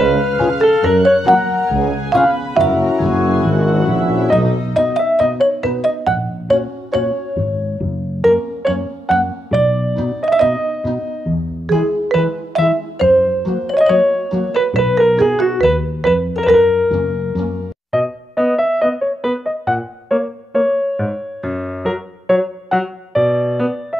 Música